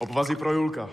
Obvazy pro Julka.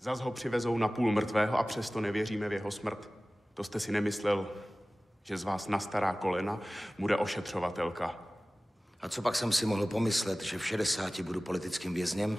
Zas ho přivezou na půl mrtvého a přesto nevěříme v jeho smrt. To jste si nemyslel, že z vás na stará kolena bude ošetřovatelka. A co pak jsem si mohl pomyslet, že v 60 budu politickým vězněm?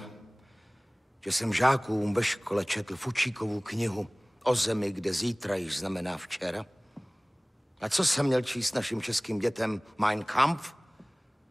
Že jsem žákům ve škole četl Fučíkovou knihu o zemi, kde zítra již znamená včera? A co jsem měl číst našim českým dětem Mein Kampf?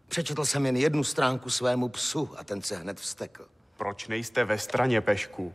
Přečetl jsem jen jednu stránku svému psu a ten se hned vstekl. Proč nejste ve straně Pešku?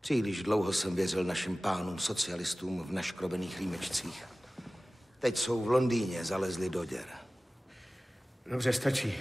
Příliš dlouho jsem věřil našim pánům socialistům v naškrobených límečcích. Teď jsou v Londýně, zalezli do děr. Dobře, stačí.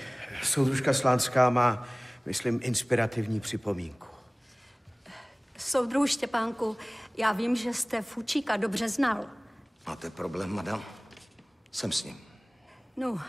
Soudružka Slánská má, myslím, inspirativní připomínku. Soudruhu Štěpánku, já vím, že jste Fučíka dobře znal. Máte problém, madam? Jsem s ním. No,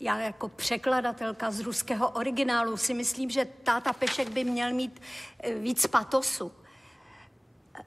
já jako překladatelka z ruského originálu si myslím, že táta Pešek by měl mít eh, víc patosu.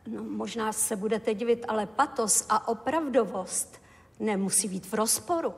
No, možná se budete divit, ale patos a opravdovost nemusí být v rozporu.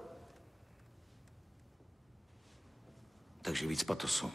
Takže víc patosu.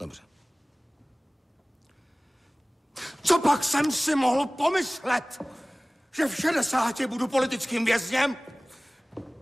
Dobře. Co pak jsem si mohl pomyslet? Že v 60 budu politickým vězněm?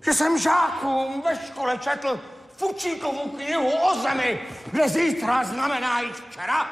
Že jsem žákům ve škole četl Fučíkovu knihu o zemi, kde zítra znamená již včera?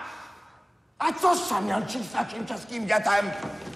A co jsem měl číst našim českým dětem?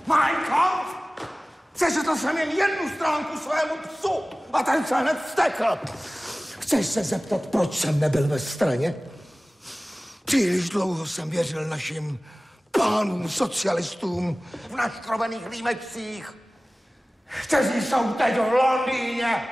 Mein Kampf? Přečetl jsem jen jednu stránku svému psu a ten se hned vstekl. Chceš se zeptat, proč jsem nebyl ve straně? Příliš dlouho jsem věřil našim pánům socialistům v naškrobených límečcích, kteří jsou teď v Londýně.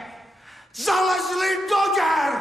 Zalezli do děr!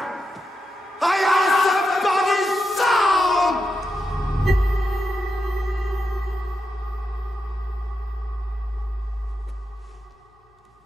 A já jsem tady sám!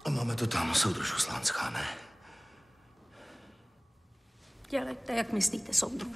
A máme to tam, soudružu Slánská, ne? Dělejte, jak myslíte, soudruhu.